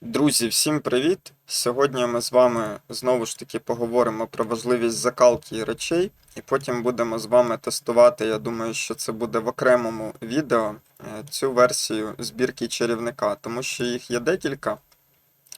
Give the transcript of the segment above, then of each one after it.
Друзі, всім привіт! Сьогодні ми з вами знову ж таки поговоримо про важливість закалки речей, і потім будемо з вами тестувати. Я думаю, що це буде в окремому відео е, цю версію збірки чарівника, тому що їх є декілька.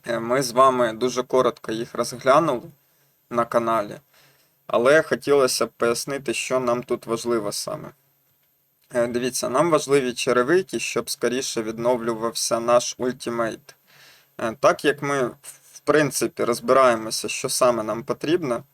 Е, Ми з вами дуже коротко їх розглянули на каналі, але хотілося б пояснити, що нам тут важливо саме. Е, Дивіться, нам важливі черевики, щоб скоріше відновлювався наш ультимейт. Е, Так як ми, в принципі, розбираємося, що саме нам потрібно,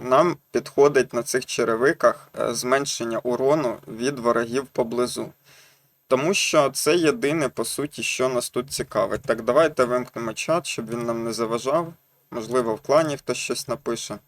нам підходить на цих черевиках е, зменшення урону від ворогів поблизу. Тому що це єдине, по суті, що нас тут цікавить. Так, давайте вимкнемо чат, щоб він нам не заважав. Можливо, в клані хтось щось напише.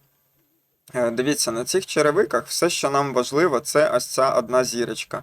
Е, Дивіться, на цих черевиках все, що нам важливо, це ось ця одна зірочка.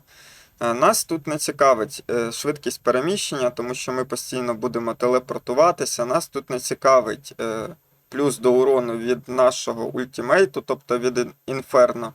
Е, Нас тут не цікавить е, швидкість переміщення, тому що ми постійно будемо телепортуватися. Нас тут не цікавить е, плюс до урону від нашого ультимейту, тобто від ін- інферно.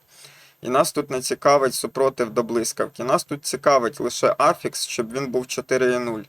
І нас тут не цікавить супротив до блискавки. Нас тут цікавить лише афікс, щоб він був 4.0.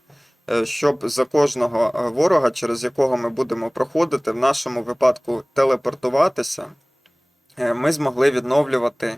Е, Щоб за кожного ворога, через якого ми будемо проходити, в нашому випадку телепортуватися, ми змогли відновлювати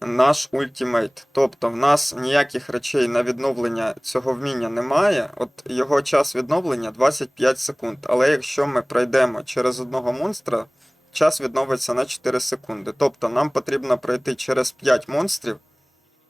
наш ультимейт. Тобто в нас ніяких речей на відновлення цього вміння немає. От його час відновлення 25 секунд. Але якщо ми пройдемо через одного монстра, час відновиться на 4 секунди. Тобто нам потрібно пройти через 5 монстрів,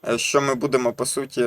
е, що ми будемо по суті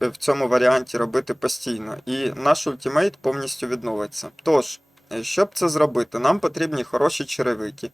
в цьому варіанті робити постійно. І наш ультимейт повністю відновиться. Тож, е, щоб це зробити, нам потрібні хороші черевики.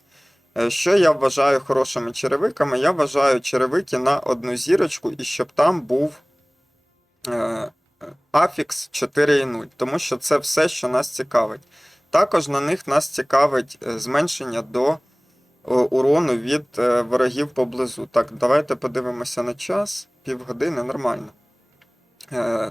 Е, Що я вважаю хорошими черевиками? Я вважаю черевики на одну зірочку і щоб там був е, Афікс 4.0, тому що це все, що нас цікавить. Також на них нас цікавить е, зменшення до урону від ворогів поблизу. Так, давайте подивимося на час. Півгодини, нормально.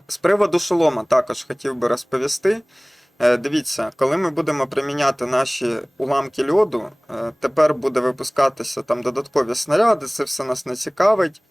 З приводу шолома також хотів би розповісти. Е, Дивіться, коли ми будемо приміняти наші уламки льоду, е, тепер буде випускатися там додаткові снаряди, це все нас не цікавить.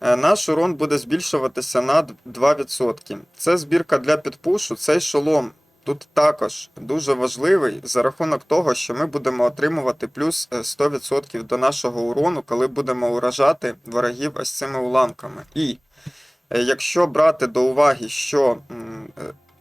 Е, Наш урон буде збільшуватися на 2%. Це збірка для підпушу, цей шолом тут також дуже важливий за рахунок того, що ми будемо отримувати плюс е, 100% до нашого урону, коли будемо уражати ворогів ось цими уламками. І якщо брати до уваги, що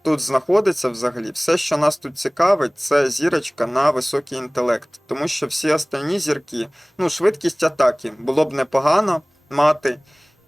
тут знаходиться взагалі, все, що нас тут цікавить, це зірочка на високий інтелект. Тому що всі останні зірки, ну, швидкість атаки було б непогано мати,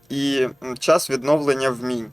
і час відновлення вмінь.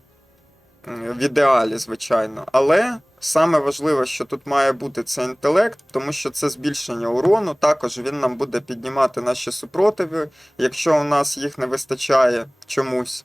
В ідеалі, звичайно. Але саме важливе, що тут має бути, це інтелект, тому що це збільшення урону. Також він нам буде піднімати наші супротиви, якщо у нас їх не вистачає чомусь.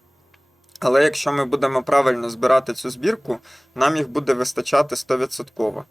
Але якщо ми будемо правильно збирати цю збірку, нам їх буде вистачати 100%.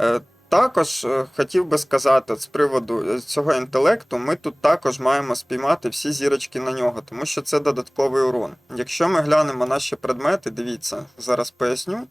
Е, Також е, хотів би сказати з приводу е, цього інтелекту, ми тут також маємо спіймати всі зірочки на нього, тому що це додатковий урон. Якщо ми глянемо наші предмети, дивіться, зараз поясню.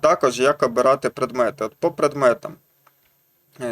Також як обирати предмети. От по предметам,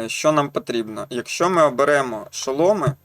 що нам потрібно? Якщо ми оберемо шоломи,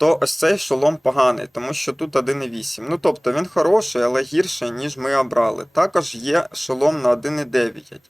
то ось цей шолом поганий, тому що тут 1,8. Ну тобто він хороший, але гірший, ніж ми обрали. Також є шолом на 1,9.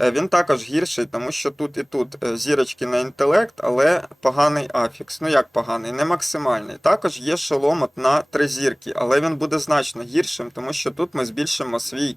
Е, Він також гірший, тому що тут і тут е, зірочки на інтелект, але поганий афікс. Ну як поганий, не максимальний. Також є шолом на 3 зірки, але він буде значно гіршим, тому що тут ми збільшимо свій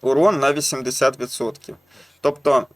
урон на 80%. Тобто,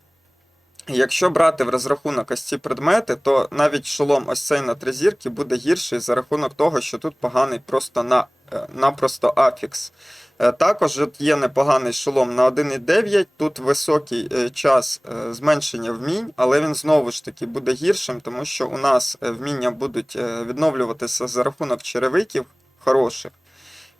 якщо брати в розрахунок ось ці предмети, то навіть шолом ось цей на 3 зірки буде гірший за рахунок того, що тут поганий просто на, е, напросто афікс. Е, Також є непоганий шолом на 1,9. Тут високий е, час зменшення вмінь, але він знову ж таки буде гіршим, тому що у нас вміння будуть відновлюватися за рахунок черевиків хороших.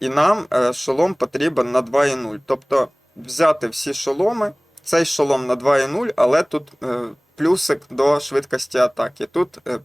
І нам шолом потрібен на 2,0. Тобто взяти всі шоломи, цей шолом на 2,0, але тут е, плюсик до швидкості атаки. Тут е,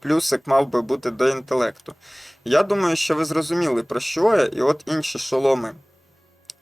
плюсик мав би бути до інтелекту. Я думаю, що ви зрозуміли про що я, і от інші шоломи.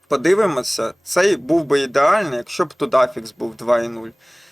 Подивимося, цей був би ідеальний, якщо б тут афікс був 2.0.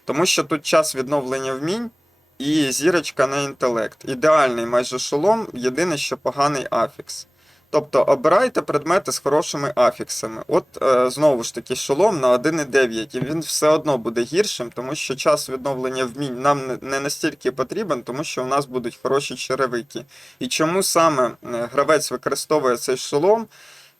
Тому що тут час відновлення вмінь і зірочка на інтелект. Ідеальний майже шолом, єдине, що поганий афікс. Тобто обирайте предмети з хорошими афіксами. От е, знову ж таки, шолом на 1,9, і він все одно буде гіршим, тому що час відновлення вмінь нам не- настільки потрібен, тому що у нас будуть хороші черевики. І чому саме е, гравець використовує цей шолом?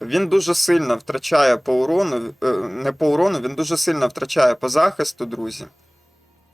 Він дуже сильно втрачає по урону, е, не по урону, він дуже сильно втрачає по захисту, друзі.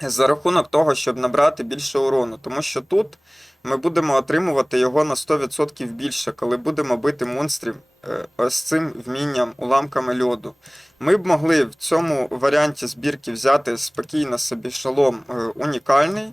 За рахунок того, щоб набрати більше урону. Тому що тут ми будемо отримувати його на 100% більше, коли будемо бити монстрів е, ось цим вмінням уламками льоду. Ми б могли в цьому варіанті збірки взяти спокійно собі шолом е, унікальний.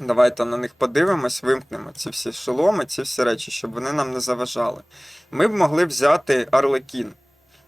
Давайте на них подивимось, вимкнемо ці всі шоломи, ці всі речі, щоб вони нам не заважали. Ми б могли взяти Арлекін,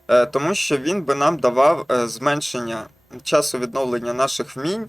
е, тому що він би нам давав е, зменшення часу відновлення наших вмінь.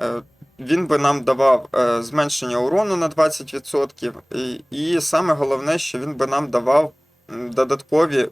Е, Він би нам давав е, зменшення урону на 20%, і, і саме головне, що він би нам давав додаткові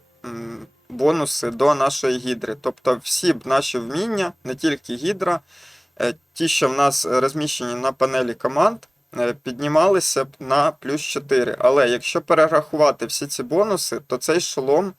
бонуси до нашої гідри. Тобто всі б наші вміння, не тільки гідра, е, ті, що в нас розміщені на панелі команд, піднімалися б на плюс 4. Але якщо перерахувати всі ці бонуси, то цей шолом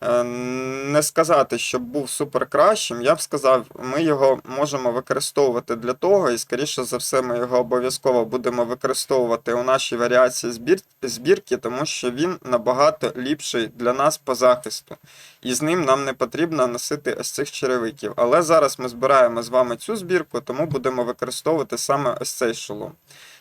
не сказати, щоб був супер кращим. Я б сказав, ми його можемо використовувати для того, і скоріше за все, ми його обов'язково будемо використовувати у нашій варіації збір... збірки, тому що він набагато ліпший для нас по захисту. І з ним нам не потрібно носити ось цих черевиків. Але зараз ми збираємо з вами цю збірку, тому будемо використовувати саме ось цей шолом.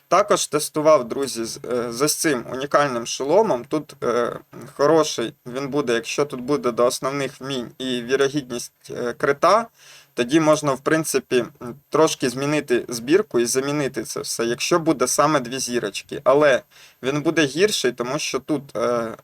Також тестував, друзі, з, е, цим унікальним шоломом. Тут е, хороший він буде, якщо тут буде до основних вмінь і вірогідність е, крита, тоді можна, в принципі, трошки змінити збірку і замінити це все, якщо буде саме дві зірочки. Але він буде гірший, тому що тут е,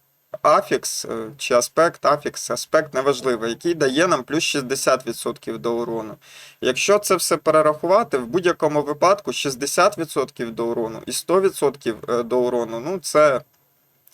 афікс е, чи аспект, афікс, аспект неважливо, який дає нам плюс 60% до урону. Якщо це все перерахувати, в будь-якому випадку 60% до урону і 100% е, до урону, ну це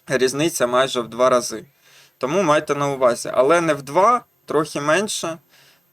різниця майже в два рази. Тому майте на увазі. Але не в два, трохи менше,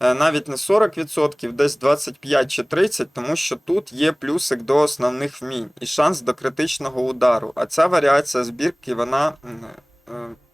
е, навіть не 40%, десь 25 чи 30, тому що тут є плюсик до основних вмінь і шанс до критичного удару. А ця варіація збірки, вона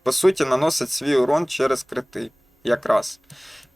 по суті наносить свій урон через крити якраз.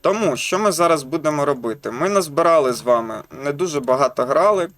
Тому що ми зараз будемо робити? Ми назбирали з вами не дуже багато грали.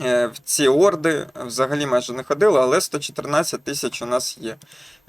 е, В ці орди взагалі майже не ходили, але 114 тисяч у нас є.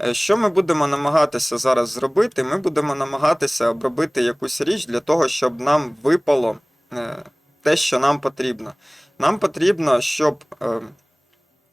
Е, Що ми будемо намагатися зараз зробити? Ми будемо намагатися обробити якусь річ для того, щоб нам випало е, те, що нам потрібно. Нам потрібно, щоб е,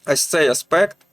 ось цей аспект, е,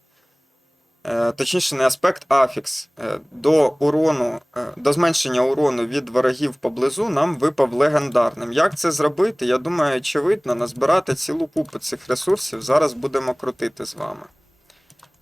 точніше, не аспект, афікс, е, до урону, е, до зменшення урону від ворогів поблизу нам випав легендарним. Як це зробити? Я думаю, очевидно, назбирати цілу купу цих ресурсів зараз будемо крутити з вами.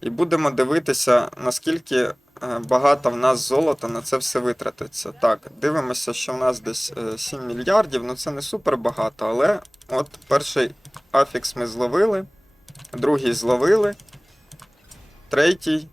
І будемо дивитися, наскільки е, багато в нас золота на це все витратиться. Так, дивимося, що в нас десь е, 7 мільярдів. Ну це не супер багато, але от перший афікс ми зловили, другий зловили, третій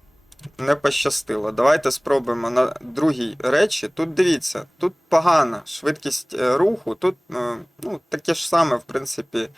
не пощастило. Давайте спробуємо на другій речі. Тут дивіться, тут погана швидкість е, руху, тут е, ну, таке ж саме, в принципі,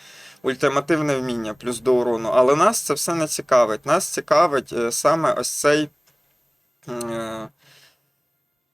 ультимативне вміння плюс до урону. Але нас це все не цікавить. Нас цікавить е, саме ось цей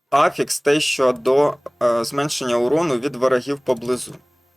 афікс, те, що до е, зменшення урону від ворогів поблизу.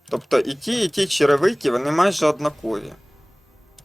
Тобто і ті, і ті черевики, вони майже однакові.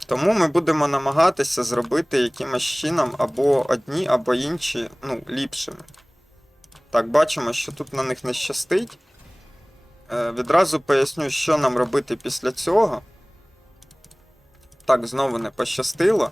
Тому ми будемо намагатися зробити якимось чином або одні, або інші ну, ліпшими. Так, бачимо, що тут на них не щастить. Е, відразу поясню, що нам робити після цього. Так, знову не пощастило.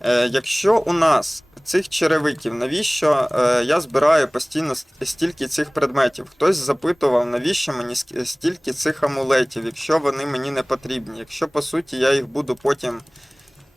Е, якщо у нас цих черевиків, навіщо е, я збираю постійно стільки цих предметів? Хтось запитував, навіщо мені стільки цих амулетів, якщо вони мені не потрібні. Якщо по суті я їх буду потім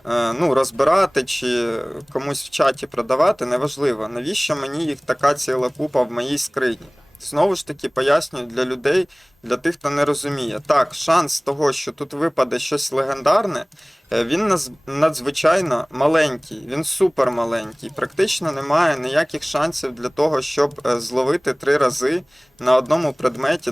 е, ну, розбирати чи комусь в чаті продавати, неважливо. Навіщо мені їх така ціла купа в моїй скрині? Знову ж таки, пояснюю для людей, для тих, хто не розуміє. Так, шанс того, що тут випаде щось легендарне, е, він надзвичайно маленький, він супер маленький. Практично немає ніяких шансів для того, щоб е, зловити три рази на одному предметі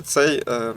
цей е,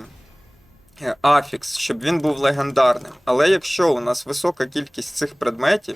афікс, щоб він був легендарним. Але якщо у нас висока кількість цих предметів,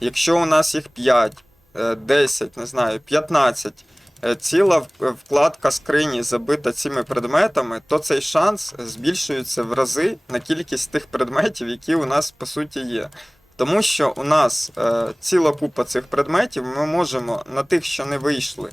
якщо у нас їх 5, е, 10, не знаю, 15, е, ціла вкладка скрині забита цими предметами, то цей шанс збільшується в рази на кількість тих предметів, які у нас по суті є. Тому що у нас е, ціла купа цих предметів, ми можемо на тих, що не вийшли.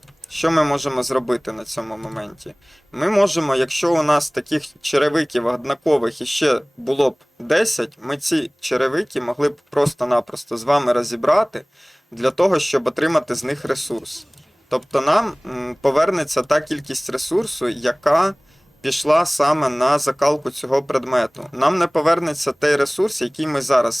Що ми можемо зробити на цьому моменті? Ми можемо, якщо у нас таких черевиків однакових іще було б 10, ми ці черевики могли б просто-напросто з вами розібрати для того, щоб отримати з них ресурс. Тобто нам повернеться та кількість ресурсу, яка пішла саме на закалку цього предмету. Нам не повернеться той ресурс, який ми зараз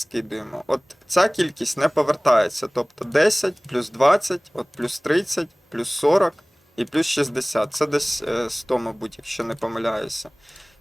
скидуємо. От ця кількість не повертається. Тобто 10 плюс 20, от плюс 30, плюс 40 і плюс 60. Це десь е, 100, мабуть, якщо не помиляюся.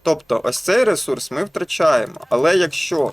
Тобто, ось цей ресурс ми втрачаємо. Але якщо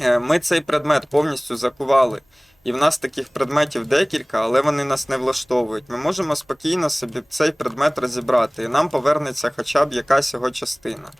е, ми цей предмет повністю закували, і в нас таких предметів декілька, але вони нас не влаштовують, ми можемо спокійно собі цей предмет розібрати, і нам повернеться хоча б якась його частина.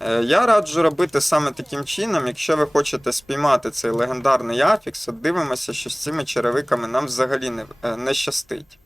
Е, Я раджу робити саме таким чином, якщо ви хочете спіймати цей легендарний афікс, от дивимося, що з цими черевиками нам взагалі не, е, не щастить.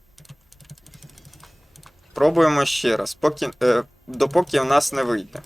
Пробуємо ще раз, поки, е, допоки в нас не вийде.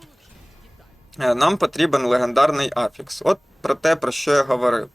Нам потрібен легендарний афікс. От про те, про що я говорив.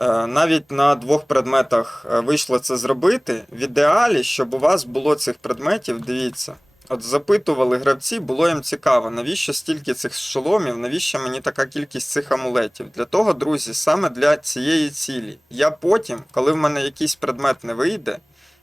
Е, Навіть на двох предметах е, вийшло це зробити. В ідеалі, щоб у вас було цих предметів, дивіться. От запитували гравці, було їм цікаво, навіщо стільки цих шоломів, навіщо мені така кількість цих амулетів. Для того, друзі, саме для цієї цілі. Я потім, коли в мене якийсь предмет не вийде,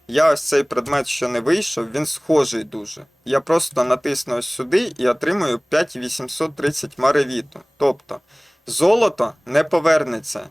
я ось цей предмет, що не вийшов, він схожий дуже. Я просто натисну ось сюди і отримую 5830 маревіту. Тобто, золото не повернеться.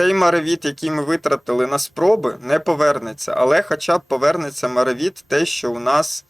Той маревіт, який ми витратили на спроби, не повернеться, але хоча б повернеться маревіт, те, що у нас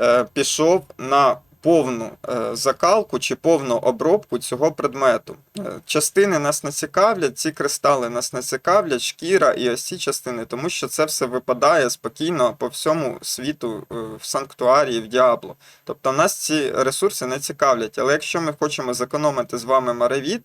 е, пішов на повну е, закалку чи повну обробку цього предмету. Е, частини нас не цікавлять, ці кристали нас не цікавлять, шкіра і ось ці частини, тому що це все випадає спокійно по всьому світу е, в санктуарії, в Діабло. Тобто нас ці ресурси не цікавлять. Але якщо ми хочемо зекономити з вами маревіт,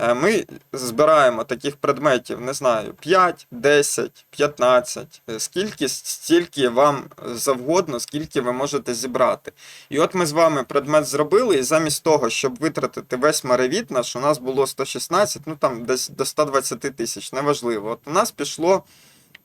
Ми збираємо таких предметів, не знаю, 5, 10, 15, е, скільки стільки вам завгодно, скільки ви можете зібрати. І от ми з вами предмет зробили, і замість того, щоб витратити весь маревіт наш, у нас було 116, ну там десь до 120 тисяч, неважливо. От у нас пішло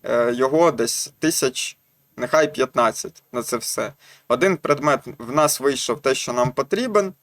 е, його десь тисяч. Нехай 15 на це все. Один предмет в нас вийшов те, що нам потрібен.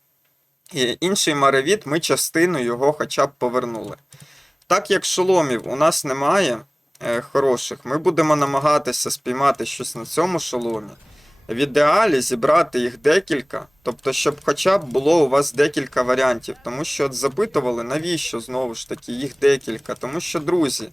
Інший маревіт ми частину його хоча б повернули. Так як шоломів у нас немає е, хороших, ми будемо намагатися спіймати щось на цьому шоломі. В ідеалі зібрати їх декілька, тобто, щоб хоча б було у вас декілька варіантів. Тому що от запитували, навіщо знову ж таки їх декілька. Тому що, друзі,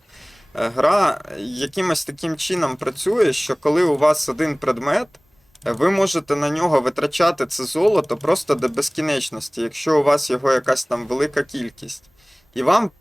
е, гра якимось таким чином працює, що коли у вас один предмет, ви можете на нього витрачати це золото просто до безкінечності, якщо у вас його якась там велика кількість. І вам,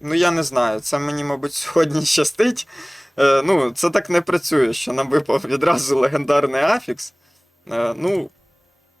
ну я не знаю, це мені, мабуть, сьогодні щастить. Е, ну, це так не працює, що нам випав відразу легендарний афікс. Е, ну,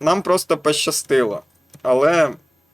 нам просто пощастило. Але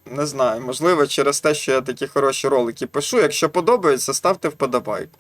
не знаю, можливо, через те, що я такі хороші ролики пишу. Якщо подобається, ставте вподобайку.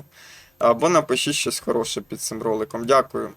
Або напишіть щось хороше під цим роликом. Дякую.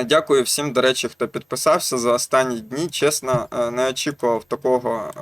Дякую всім, до речі, хто підписався за останні дні. Чесно, е, не очікував такого е,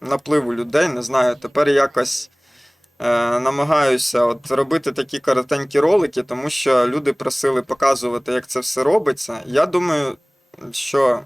напливу людей. Не знаю, тепер якось е, намагаюся от робити такі коротенькі ролики, тому що люди просили показувати, як це все робиться. Я думаю, що.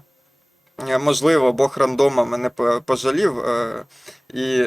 Можливо, Бог рандома мене по- пожалів, і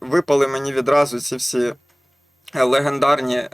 випали мені відразу ці всі легендарні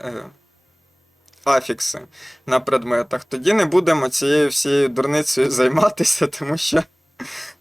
афікси на предметах. Тоді не будемо цією всією дурницею займатися, тому що,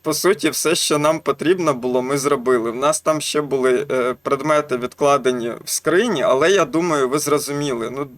по суті, все, що нам потрібно було, ми зробили. В нас там ще були е, предмети відкладені в скрині, але я думаю, ви зрозуміли. Ну,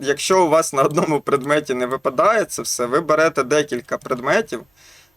якщо у вас на одному предметі не випадає це все, ви берете декілька предметів.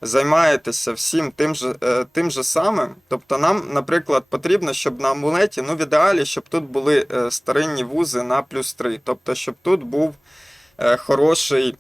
Займаєтеся всім тим же, е, тим же самим. Тобто нам, наприклад, потрібно, щоб на амулеті, ну в ідеалі, щоб тут були е, старинні вузи на плюс 3. Тобто, щоб тут був е, хороший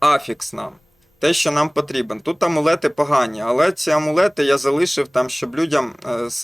афікс нам. Те, що нам потрібен. Тут амулети погані, але ці амулети я залишив там, щоб людям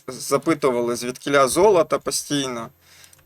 запитували, звідкиля золота постійно.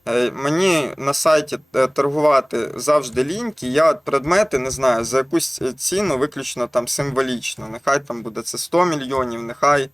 Е, Мені на сайті е, торгувати завжди ліньки. Я предмети не знаю за якусь ціну, виключно там символічно. Нехай там буде це 100 мільйонів, нехай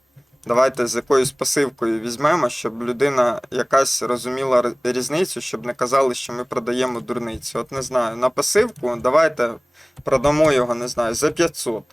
давайте з якоюсь пасивкою візьмемо, щоб людина якась розуміла різницю, щоб не казали, що ми продаємо дурницю. От не знаю, на пасивку давайте продамо його, не знаю, за 500.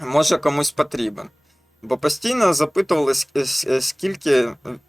Може комусь потрібен. Бо постійно запитували, скільки е, від-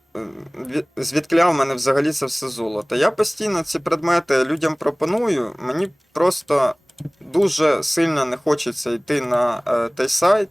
звідкля в мене взагалі це все золото. Я постійно ці предмети людям пропоную. Мені просто дуже сильно не хочеться йти на е, той сайт,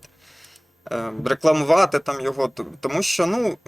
е, рекламувати там його, тому що, ну.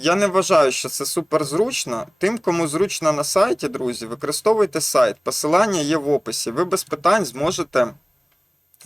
Я не вважаю, що це супер зручно. Тим, кому зручно на сайті, друзі, використовуйте сайт. Посилання є в описі. Ви без питань зможете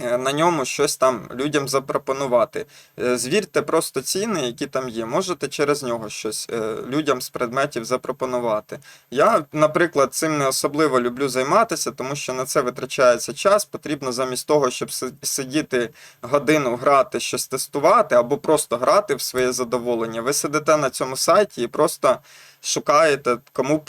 на ньому щось там людям запропонувати. Е, Звірте просто ціни, які там є. Можете через нього щось е, людям з предметів запропонувати. Я, наприклад, цим не особливо люблю займатися, тому що на це витрачається час. Потрібно замість того, щоб сидіти годину грати, щось тестувати, або просто грати в своє задоволення. Ви сидите на цьому сайті і просто шукаєте, кому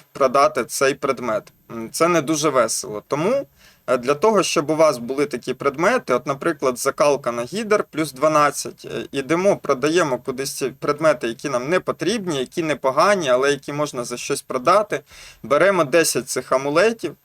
продати цей предмет. Це не дуже весело. Тому. Для того, щоб у вас були такі предмети, от, наприклад, закалка на гідер плюс 12, е, ідемо, продаємо кудись ці предмети, які нам не потрібні, які непогані, але які можна за щось продати. Беремо 10 цих амулетів,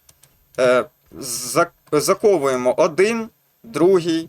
е, заковуємо один, другий,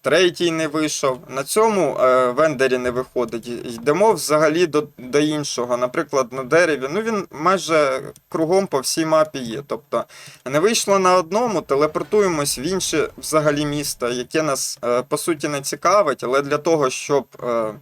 третій не вийшов. На цьому е, вендері не виходить. Йдемо взагалі до, до іншого. Наприклад, на дереві. Ну він майже кругом по всій мапі є. Тобто не вийшло на одному, телепортуємось в інше взагалі місто, яке нас е, по суті не цікавить, але для того, щоб е,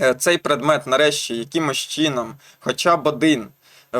е, цей предмет нарешті якимось чином, хоча б один, е,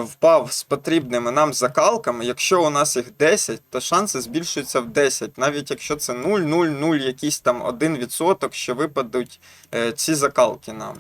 впав з потрібними нам закалками, якщо у нас їх 10, то шанси збільшуються в 10, навіть якщо це 0,00 якийсь там 1%, що випадуть е, ці закалки нам.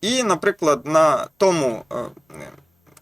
І, наприклад, на тому е,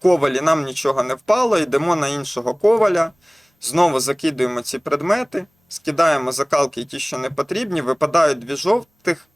ковалі нам нічого не впало, йдемо на іншого коваля, знову закидуємо ці предмети, скидаємо закалки ті, що не потрібні, випадають дві жовтих,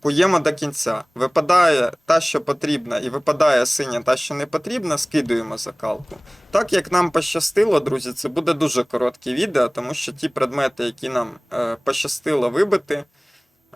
куємо до кінця. Випадає та, що потрібна, і випадає синя та, що не потрібна, скидуємо закалку. Так як нам пощастило, друзі, це буде дуже коротке відео, тому що ті предмети, які нам е, пощастило вибити,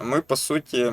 ми по суті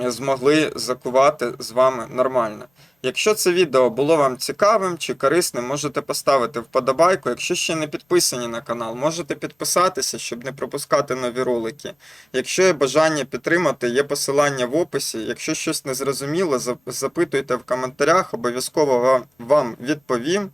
змогли закувати з вами нормально. Якщо це відео було вам цікавим чи корисним, можете поставити вподобайку. Якщо ще не підписані на канал, можете підписатися, щоб не пропускати нові ролики. Якщо є бажання підтримати, є посилання в описі. Якщо щось не зрозуміло, запитуйте в коментарях, обов'язково вам, відповім.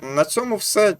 На цьому все.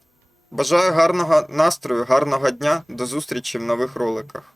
Бажаю гарного настрою, гарного дня. До зустрічі в нових роликах.